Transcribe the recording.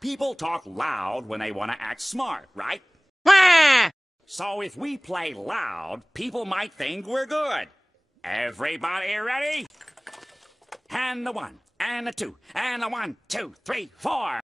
People talk loud when they want to act smart, right? So if we play loud, people might think we're good. Everybody ready? And the one, and the two, and the one, two, three, four.